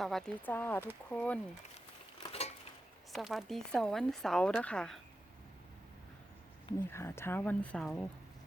สวัสดีจ้าทุกคน สวัสดีเสาร์วันเสาร์นะคะนี่ค่ะเช้าวันเสาร์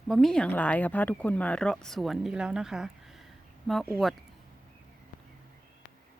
บ่มีอย่างหลายค่ะพาทุกคนมาเลาะสวนอีกแล้วนะคะ มาอวด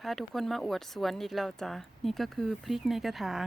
พาทุกคนมาอวดสวนอีกแล้วจ้ะนี่ก็คือพริกในกระถาง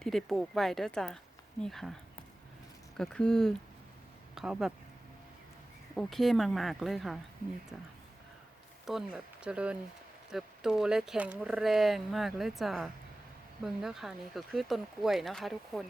ที่ได้ปลูกไว้ด้อจ้ะนี่ค่ะ ก็คือเขาแบบโอเคมากๆเลยค่ะ นี่จ้ะต้นแบบเจริญ เติบโตและแข็งแรงมากเลยจ้ะเบิ่งเด้อค่ะนี่ก็คือต้นกล้วยนะคะ ทุกคน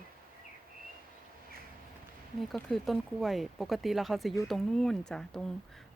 นี่ก็คือต้นกล้วย ปกติแล้วเขาจะอยู่ตรงนู่นจ้ะตรง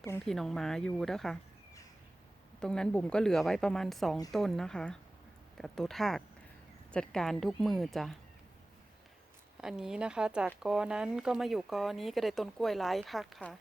ตรงที่น้องหมาอยู่เด้อค่ะ ตรงนั้นบุ๋มก็เหลือไว้ประมาณสองต้นนะคะ กับตัวทากจัดการทุกมือจ้ะอันนี้นะคะ จากกอนั้นก็มาอยู่กอนี้ก็ได้ต้นกล้วยหลายคักค่ะ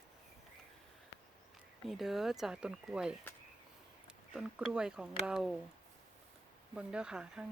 นี่เด้อจ้ะต้นกล้วย ต้นกล้วยของเราเบิ่งเด้อค่ะทั้ง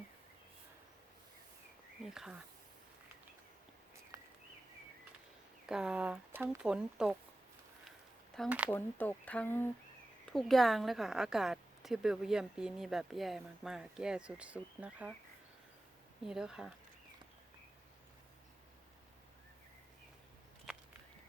นี่ค่ะกาทั้งฝนตก ทั้งฝนตกทั้งทุกอย่างเลยค่ะ อากาศที่เบลเยียมปีนี้แบบแย่มากๆ แย่สุดๆนะคะ นี่เด้อค่ะ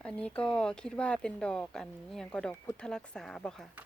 อันนี้ก็คิดว่าเป็นดอกอันนี้ยังก็ดอกพุทธรักษาบ่ค่ะ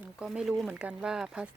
ผมก็ไม่รู้เหมือนกันว่าพัส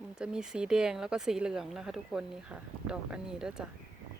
มันจะมีสีแดงแล้วก็สีเหลืองนะคะ ทุกคนนี่ค่ะ ดอกอันนี้ด้วยจ้ะ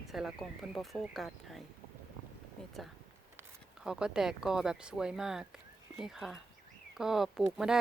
ใส่ละกล่องเพิ่นบอโฟกัสให้นี่จ้ะเขาก็แตกกอแบบสวยมากนี่ค่ะ ก็ปลูกมาได้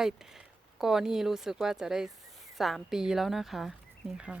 กอนี่รู้สึกว่าจะได้สามปีแล้วนะคะนี่ค่ะ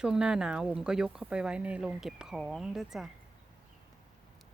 ช่วงหน้าหนาวผมก็ยกเข้าไปไว้ในโรงเก็บของด้วยจ้ะ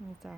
นี่จ้ะ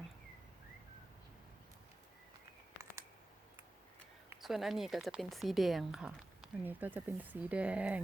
ส่วนอันนี้ก็จะเป็นสีแดงค่ะ อันนี้ก็จะเป็นสีแดง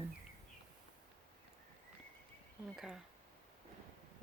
นี่ค่ะ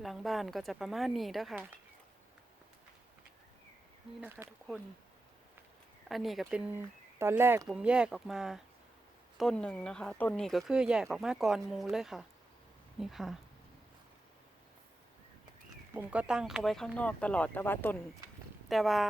หลังบ้านก็จะประมาณนี้เด้อค่ะนี่นะคะทุกคน อันนี้ก็เป็นตอนแรกผมแยกออกมาต้นหนึ่งนะคะ ต้นนี้ก็คือแยกออกมาก่อนมูเลยค่ะ นี่ค่ะผมก็ตั้งเขาไว้ข้างนอกตลอดแต่ว่าต้น แต่ว่า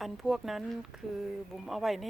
อันพวกนั้นคือบุ๋มเอาไว้ใน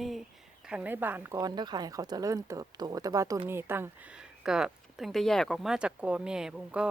ขังในบานก่อนเด้อค่ะเขาจะเริ่มเติบโต แต่ว่าต้นนี้ตั้งก็ตั้งแต่แยกออกมาจากกอแม่บุ๋มก็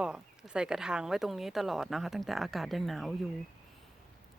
ใส่กระถางไว้ตรงนี้ตลอดนะคะ ตั้งแต่อากาศยังหนาวอยู่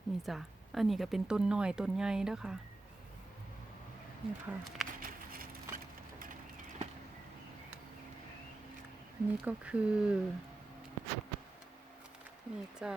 นี่จ้ะอันนี้ก็เป็นต้นน้อยต้นใหญ่เด้อค่ะนี่ค่ะอันนี้ก็คือ นี่จ้ะ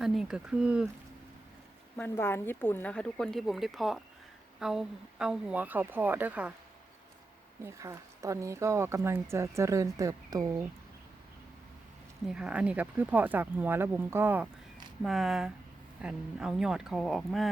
อันนี้ก็คือมันหวานญี่ปุ่นนะคะ ทุกคนที่ผมได้เพาะเอาเอาหัวเขาเพาะด้วยค่ะ นี่ค่ะ ตอนนี้ก็กำลังจะเจริญเติบโต นี่ค่ะ อันนี้ก็คือเพาะจากหัวแล้วผมก็มาอันเอาหยอดเขาออกมา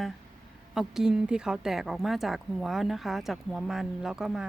เอากิ่งที่เขาแตกออกมาจากหัวนะคะ จากหัวมันแล้วก็มา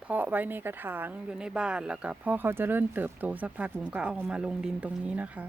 เพาะไว้ในกระถางอยู่ในบ้านแล้วก็พอเขาเจะเริ่มเติบโตสักพักผมก็เอามาลงดินตรงนี้นะคะ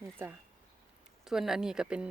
นี่จ้ะ ส่วนอันนี้ก็เป็น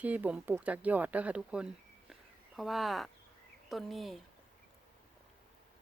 ที่บ่มปลูกจากยอดเด้อค่ะทุกคน เพราะว่าต้นนี้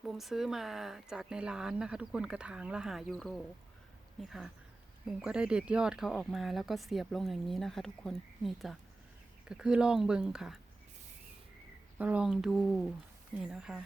บุมซื้อมาจากในร้านนะคะ ทุกคนกระถางละหายูโรนี่ค่ะบุมก็ได้เด็ดยอดเขาออกมาแล้วก็เสียบลงอย่างนี้นะคะ ทุกคนนี่จ้ะก็คือลองเบิงค่ะลองดูนี่นะคะ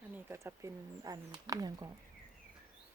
อันนี้ก็จะเป็นอันอหย่างก่อน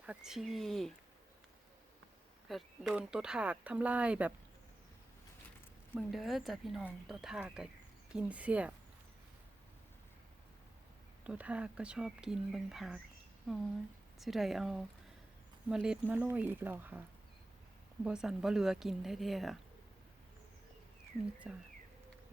ผักชีก็โดนตัวถากทำลายแบบ เมืองเด้อจ้ะพี่น้องตัวทาก็กินเสียบ ตัวทาก็ชอบกินเบิงผักอ๋อสิได้เอาเมล็ดมาโรยอีกหรอค่ะบ่สันบ่เหลือกินแท้ๆอะนี่จ้ะ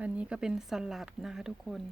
อันนี้ก็เป็นสลัดนะคะทุกคน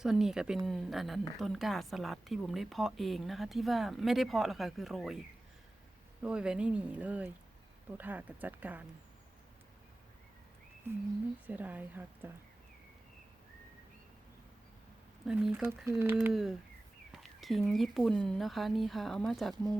ส่วนนี้ก็เป็นอันนั้นต้นกาสลัดที่ผมได้เพาะเองนะคะ ที่ว่าไม่ได้เพาะหรอกค่ะคือโรย โรยไว้ในหนีเลย ตัวถากก็จัดการอืมเสียดายค่ะจ้ะอันนี้ก็คือขิงญี่ปุ่นนะคะนี่ค่ะ เอามาจากมู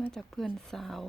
มาจากเพื่อนสาว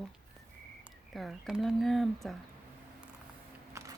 กะกำลังงามจ้ะ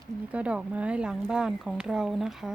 อันนี้ก็ดอกไม้หลังบ้านของเรานะคะ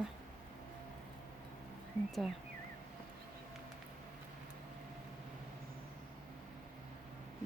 นี่จ้ะ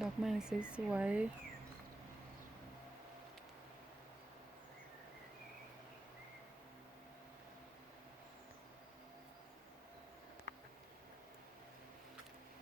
ดอกไม้สวยๆ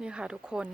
นี่ค่ะทุกคน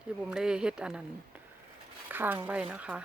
ที่บุมได้เฮ็ดอันนั้นค้างไว้นะคะ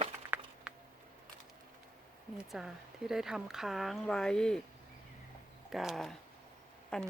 นี่จ้ะที่ได้ทำค้างไว้กับอัน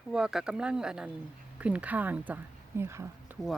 ทัวกับกำลังอันนั้นขึ้นข้างจ้ะนี่ค่ะทัว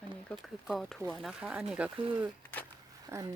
อันนี้ก็คือกอถั่วนะคะ อันนี้ก็คืออัน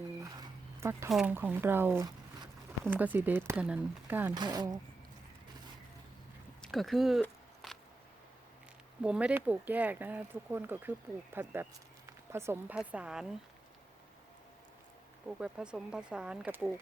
ฟักทองของเราผมก็สีเด็ดแต่นั้นกานเขาออก ก็คือผมไม่ได้ปลูกแยกนะทุกคนก็คือปลูกผัดแบบผสมผสาน ปลูกแบบผสมผสานกับปลูก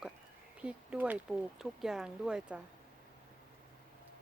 พริกด้วยปลูกทุกอย่างด้วยจ้ะ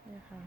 นี่ค่ะ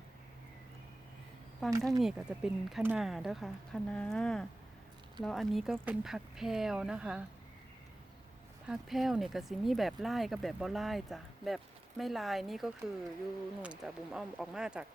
ฟังทั้งนี้ก็จะเป็นคะนาเด้อค่ะคะนาแล้วอันนี้ก็เป็นผักแพรวนะคะผักแพรวเนี่ยก็สิมีแบบไล่กับแบบบ่ไล่จ้ะแบบ ไม่ลายนี่ก็คืออยู่หนุนจากบุ๋มเอาออกมาจาก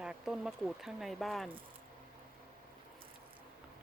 จากต้นมะกรูดข้างในบ้าน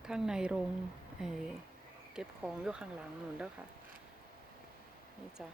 ข้างในโรงไอเก็บของอยู่ข้างหลังหนุนเด้อค่ะ นี่จ้ะ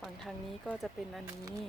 ฝั่งทางนี้ก็จะเป็นอันนี้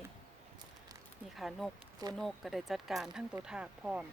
นี่ค่ะนกตัวนกก็ได้จัดการทั้งตัวถากพร้อม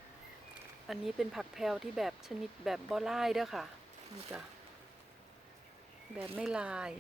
อันนี้เป็นผักแพรวที่แบบชนิดแบบบ่ไล่เด้อค่ะ นี่จ้ะแบบไม่ลาย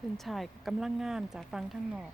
ขึ้นชายกำลังงามจากฟังทั้งนอก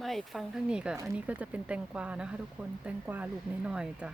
มาอีกฟังทั้งนี้ก็อันนี้ก็จะเป็นแตงกวานะคะทุกคนแตงกวาลูกน้อยๆจ้ะ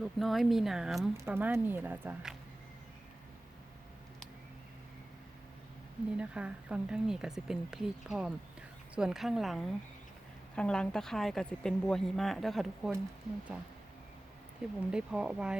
ลูกน้อยมีหนามประมาณนี้ละจ้ะนี่นะคะฟังทั้งนี้ก็จะเป็นพริกพร้อม ส่วนข้างหลัง ข้างหลังตะไคร่ก็จะเป็นบัวหิมะด้วยค่ะทุกคนนี่จ้ะที่ผมได้เพาะไว้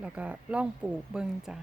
แล้วก็ล่องปลูกเบิงจ้ะ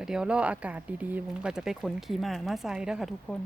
ก็เดี๋ยวรออากาศดีๆ ผมก็จะไปขนขี่ม้ามาใส่เด้อค่ะทุกคน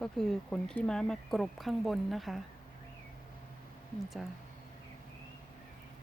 ก็คือขนขี้ม้ามากรบข้างบนนะคะนี่จ้ะ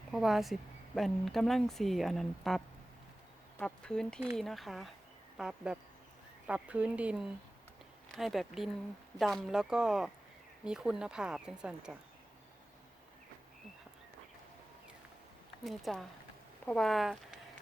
เพราะว่าสิเป็นกำลังสีอันนั้นปรับปรับพื้นที่นะคะ ปรับแบบปรับพื้นดิน ให้แบบดินดำแล้วก็มีคุณภาพจังสันจ่ะนี่จ้ะเพราะว่า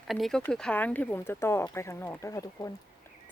อันนี้ก็คือค้างที่ผมจะต่อออกไปข้างนอกนะคะทุกคน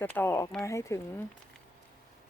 จะต่อออกมาให้ถึง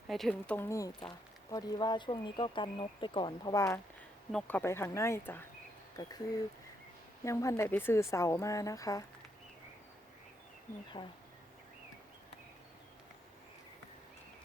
ให้ถึงตรงนี้จ้ะ พอดีว่าช่วงนี้ก็กันนกไปก่อน เพราะว่านกเข้าไปข้างในจ้ะ ก็คือยังพันได้ไปซื้อเสามานะคะ นี่ค่ะ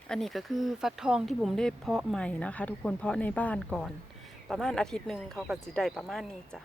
อันนี้ก็คือฟักทองที่บุ๋มได้เพาะใหม่นะคะ ทุกคนเพาะในบ้านก่อน ประมาณอาทิตย์หนึ่งเขาก็จะได้ประมาณนี้จ้ะ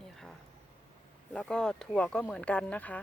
นี่ค่ะ แล้วก็ถั่วก็เหมือนกันนะคะ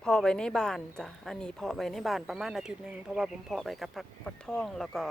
เพาะไว้ในบ้านจ้ะอันนี้เพาะไว้ในบ้านประมาณอาทิตย์หนึ่งเพราะว่าผมเพาะไว้กับฟักฟักทองแล้วก็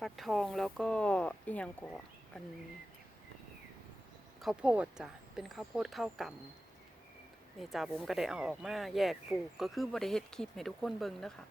ฟักทองแล้วก็อีกอย่างก่ออันข้าวโพดจ้ะเป็นข้าวโพดข้าวกำนี่จ้ะผมก็ได้เอาออกมาแยกปลูกก็คือบริเฮ็ดคลิปให้ทุกคนเบิ่งนะคะ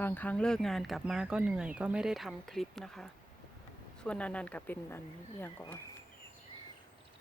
บางครั้งเลิกงานกลับมาก็เหนื่อยก็ไม่ได้ทำคลิปนะคะ ส่วนนั้นๆก็เป็นอันอย่างก่อน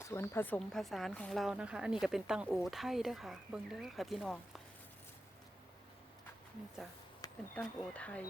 สวนผสมผสานของเรานะคะ อันนี้ก็เป็นตังโอไทยเด้อค่ะ เบิ่งเด้อค่ะพี่น้อง นี่จ้ะ เป็นตังโอไทย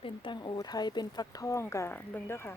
เป็นตั้งโอไทย เป็นฟักทองกะเบิ่งเด้อค่ะ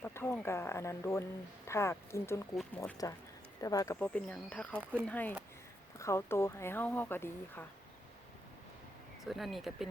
ฟักทองกะอันนั้นโดนถากกินจนกูดหมดจ้ะ แต่ว่ากับพอเป็นหยังถ้าเขาขึ้นให้ถ้าเขาโตให้เฮาเฮาก็ดีค่ะ ส่วนอันนี้ก็เป็น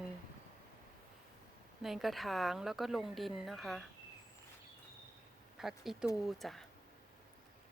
ในกระถางแล้วก็ลงดินนะคะผักอีตูจ้ะ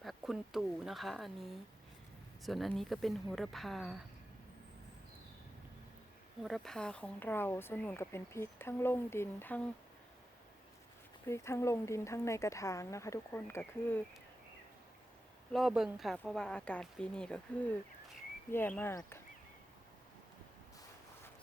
ผักคุณตู่นะคะ อันนี้ ส่วนอันนี้ก็เป็นโหระพาโหระพาของเราส่วนหนุนก็เป็นพริกทั้งลงดินทั้งพริกทั้งลงดินทั้งในกระถางนะคะ ทุกคนก็คือ ล่อเบิงค่ะ เพราะว่าอากาศปีนี้ก็คือแย่มาก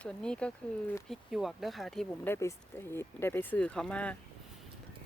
ส่วนนี้ก็คือพริกหยวกเด้อค่ะที่ผมได้ไปได้ไปซื้อเขามา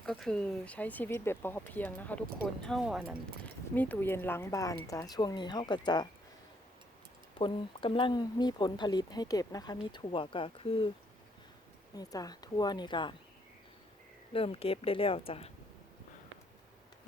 ก็คือใช้ชีวิตแบบพอเพียงนะคะ ทุกคนเฮ้าอันนั้น มีตู้เย็นล้างบานจ้ะช่วงนี้เฮ้าก็จะผลกำลังมีผลผลิตให้เก็บนะคะ มีถั่วก็คือนี่จ้ะทั่วนี่ก็เริ่มเก็บได้แล้วจ้ะ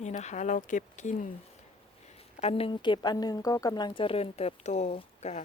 นี่นะคะ เราเก็บกิน อันนึงเก็บอันนึงก็กำลังเจริญเติบโตกะ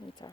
นี่จ้ะ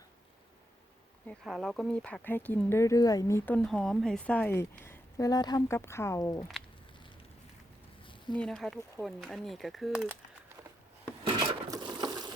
นี่ค่ะ เราก็มีผักให้กินเรื่อยๆ มีต้นหอมให้ใส่ เวลาทำกับข้าวนี่นะคะทุกคน อันนี้ก็คือ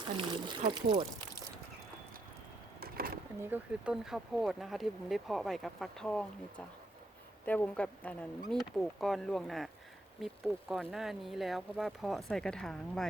อันนี้ข้าวโพด อันนี้ก็คือต้นข้าวโพดนะคะ ที่ผมได้เพาะไว้กับฟักทองนี่จ้ะ แต่ผมกับอันนั้นมีปลูกก่อนล่วงหน้า มีปลูกก่อนหน้านี้แล้ว เพราะว่าเพาะใส่กระถางไว้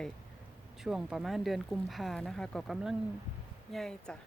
ช่วงประมาณเดือนกุมภานะคะ ก็กำลังใหญ่จ้ะ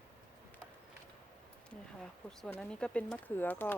นี่ค่ะส่วนอันนี้ก็เป็นมะเขือก็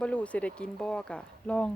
บรูสิได้กินบอกอะลอง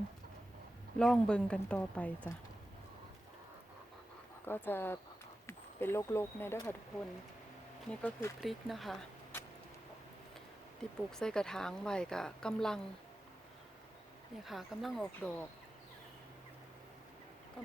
ลองเบิงกันต่อไปจ้ะก็จะเป็นโลกๆในด้อค่ะทุกคน นี่ก็คือพริกนะคะ ที่ปลูกใส่กระถางไว้กะกำลังนี่ค่ะกำลังออกดอก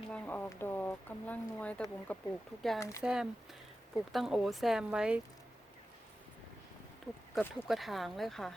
ำลังออกดอกกำลังนวยแต่ผมก็ปลูกทุกอย่างแซมปลูกตั้งโอแซมไว้ ทุกกับทุกกระถางเลยค่ะ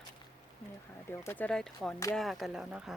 นี่ค่ะ เดี๋ยวก็จะได้ถอนหญ้ากันแล้วนะคะ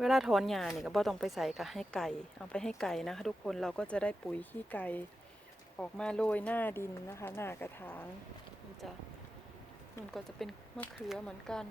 เวลาถอนหญ้าเนี่ยก็บ่ต้องไปใส่กับให้ไก่เอาไปให้ไก่นะคะ ทุกคนเราก็จะได้ปุ๋ยขี้ไก่ออกมาโรยหน้าดินนะคะ หน้ากระถางนี่จะมันก็จะเป็นมะเขือเหมือนกัน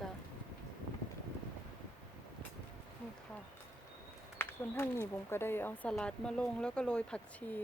จะนี่ค่ะ ส่วนทางนี้ผมก็ได้เอาสลัดมาลงแล้วก็โรยผักชี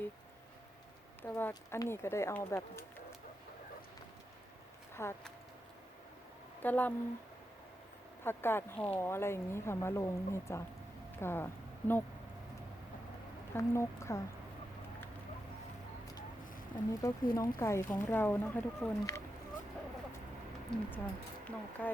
แต่ว่าอันนี้ก็ได้เอาแบบ ผักกระลำผักกาดหออะไรอย่างนี้ค่ะมาลงนี่จ้ะกับนก ทั้งนกค่ะ อันนี้ก็คือน้องไก่ของเรานะคะทุกคนนี่จ้ะน้องไก่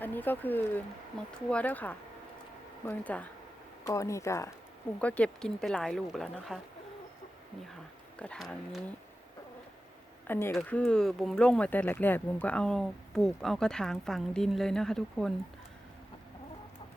อันนี้ก็คือมักทั่วด้อค่ะ เบิ่งจ้ะก็นี่กะบุ้มก็เก็บกินไปหลายลูกแล้วนะคะ นี่ค่ะ กระถางนี้ อันนี้ก็คือบุ้มลงมาแต่แรกๆบุ้มก็เอาปลูกเอากระถางฝังดินเลยนะคะ ทุกคน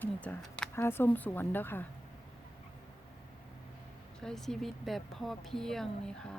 นี่จ้ะผ้าส้มสวนเด้อค่ะ ใช้ชีวิตแบบพ่อเพียงนี่ค่ะ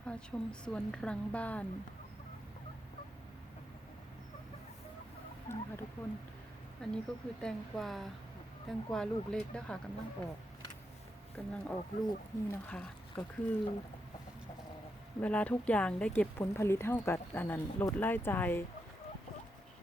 พาชมสวนรังบ้านนี่ค่ะทุกคน อันนี้ก็คือแตงกวา แตงกวาลูกเล็กนะคะกำลังออกกำลังออกลูกนี่นะคะ ก็คือ เวลาทุกอย่างได้เก็บผลผลิตเท่ากับอันนั้นลดรายจ่าย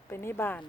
ไปในบ้าน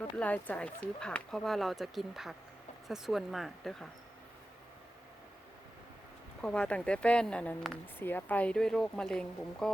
ลดรายจ่ายซื้อผัก เพราะว่าเราจะกินผักสัดส่วนมากเด้อค่ะ เพราะว่าตั้งแต่แฟนอันนั้นเสียไปด้วยโรคมะเร็ง ผมก็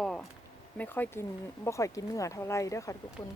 ไม่ค่อยกินบ่ค่อยกินเนื้อเท่าไรเด้อค่ะทุกคน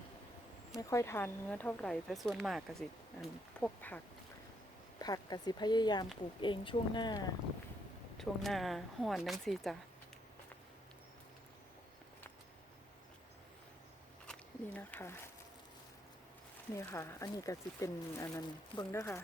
ไม่ค่อยทานเนื้อเท่าไหร่แต่ส่วนมากก็สิอันพวกผัก ผักก็สิพยายามปลูกเองช่วงหน้า ช่วงหน้าห่อนดังสีจ้ะนี่นะคะ นี่ค่ะ อันนี้ก็จะเป็นอันนั้นเบิ่งเด้อค่ะ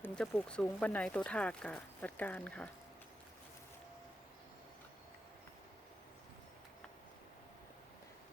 ถึงจะปลูกสูงปานไหนตัวถากกะจัดการค่ะ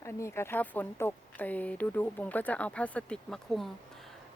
อันนี้ก็ถ้าฝนตกไปดูดูๆผมก็จะเอาพลาสติกมาคุม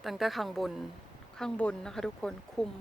ตั้งแต่ข้างบนข้างบนนะคะ ทุกคนคุม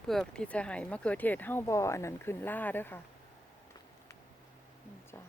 เพื่อที่จะให้มะเขือเทศเฮ้าบออันนั้นขึ้นล่าด้วยค่ะจ้ะ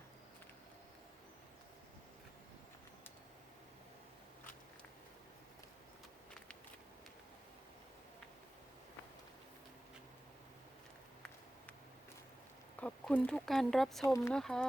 ขอบคุณทุกการรับชมนะคะ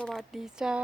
สวัสดีจ้า